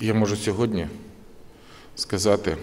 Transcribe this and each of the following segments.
Я можу сьогодні сказати,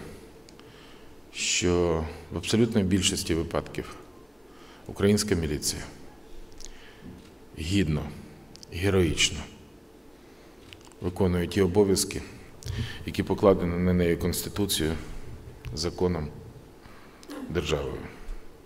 що в абсолютній більшості випадків українська міліція гідно, героїчно виконує ті обов'язки, які покладені на неї Конституцією, законом, державою.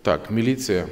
Так, міліція,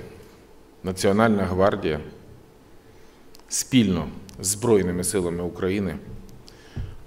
Національна гвардія спільно з Збройними силами України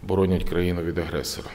боронять країну від агресора.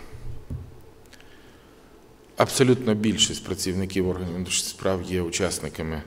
Абсолютно більшість працівників органів внутрішніх справ є учасниками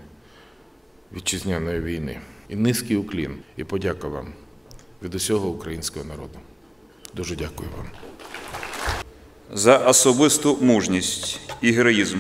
вітчизняної війни. І низький уклін і подяка вам від усього українського народу. Дуже дякую вам. за особисту мужність і героїзм,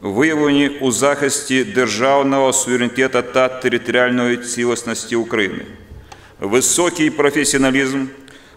виявлені у захисті державного суверенітету та територіальної цілісності України, високий професіоналізм,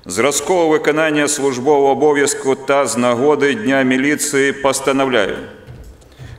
зразкове виконання службового обов'язку та з нагоди Дня міліції постановляю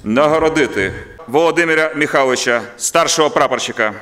нагородити Володимира Михайловича, старшого прапорщика.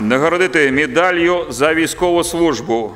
Нагородити медаллю за військову службу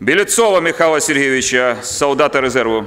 Білецова Михайла Сергійовича, солдата резерву.